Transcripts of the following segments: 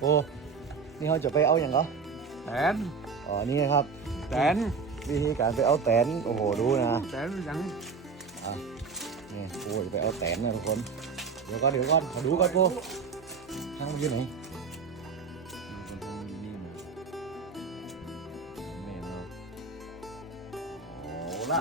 โอ้นี่เขาจะไปเอาอย่างเหรอแตนอ๋อนี่ครับแตนวิธีการไปเอาแตนโอ้โหดูนะแตนยังนี่กูจะไปเอาแตนนะทุกคนเดี๋ยวก่อนเดี๋ยวก่อนขอดูก่อนกูทางมันอยู่ไหนไม่เห็นเลยโอ้ละ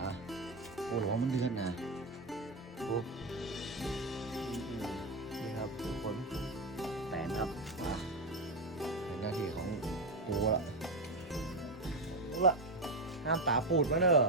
อะโอ้โหมันเดือนนะดูนี่ ห้ามตาปูดมาเนอะ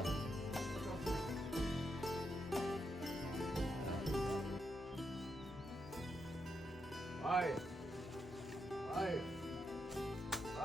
ไปไปไป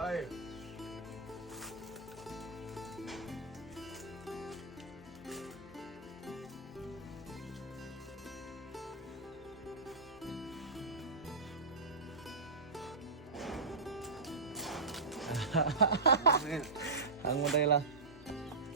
ทางวันใดละ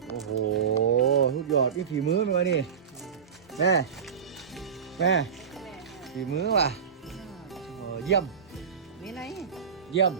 โอ้โหทุกยอดนี่ฝีมือไหมวะนี่แม่แม่ฝีมือว่ะเออเยี่ยมมีไหนเยี่ยม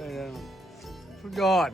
สุดยอด